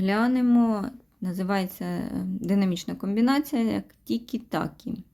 розглянемо. Називається е, динамічна комбінація як тікі-такі.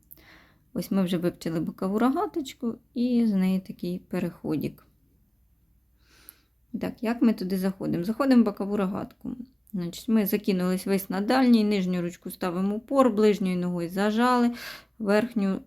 Ось ми вже вивчили бокову рогаточку і з неї такий переходик. Так, як ми туди заходимо? Заходимо в бокову рогатку. Значить, Ми закинулись весь на дальній, нижню ручку ставимо упор, ближньою ногою зажали, верхню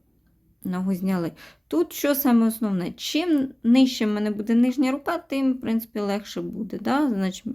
ногу зняли. Тут що саме основне? Чим нижче в мене буде нижня рука, тим, в принципі, легше буде. Да? Значить,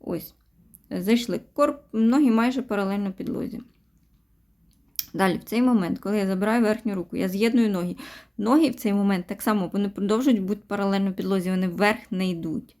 ось. Зайшли. Корп, ноги майже паралельно підлозі. Далі, в цей момент, коли я забираю верхню руку, я з'єдную ноги. Ноги в цей момент так само вони продовжують бути паралельно підлозі, вони вверх не йдуть.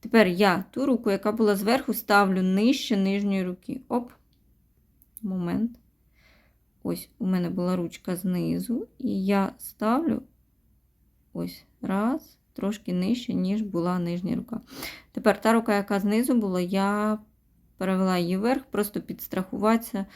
Тепер я ту руку, яка була зверху, ставлю нижче нижньої руки. Оп. Момент. Ось у мене була ручка знизу, і я ставлю ось раз, трошки нижче, ніж була нижня рука. Тепер та рука, яка знизу була, я перевела її вверх, просто підстрахуватися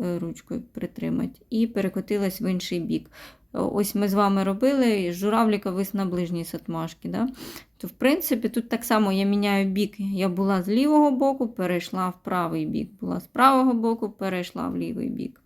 е, ручкою притримати, і перекотилась в інший бік. Ось ми з вами робили журавліка вис на ближній сатмашки. Да? То, в принципі, тут так само я міняю бік. Я була з лівого боку, перейшла в правий бік. Була з правого боку, перейшла в лівий бік.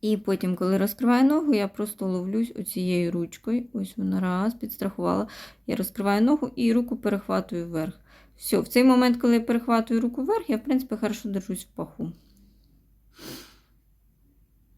І потім, коли розкриваю ногу, я просто ловлюсь оцією ручкою. Ось вона раз, підстрахувала. Я розкриваю ногу і руку перехватую вверх. Все, в цей момент, коли я перехватую руку вверх, я, в принципі, хорошо держусь в паху.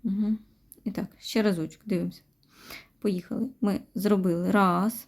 Угу. І так, ще разочок, дивимося. Поїхали. Ми зробили раз.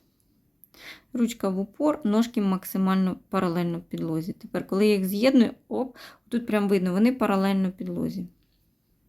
Ручка в упор, ножки максимально паралельно підлозі. Тепер, коли я їх з'єдную, оп, тут прям видно, вони паралельно підлозі.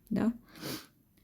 Да?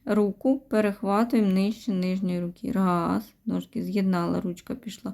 Руку перехватуємо нижче нижньої руки. Раз, ножки з'єднала, ручка пішла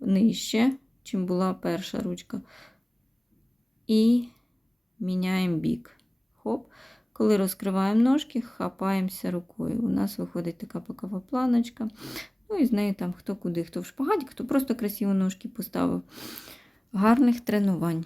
нижче, чим була перша ручка. І міняємо бік. Хоп. Коли розкриваємо ножки, хапаємося рукою. У нас виходить така бокова планочка. Ну і з нею там хто куди, хто в шпагаті, хто просто красиво ножки поставив. Гарних тренувань.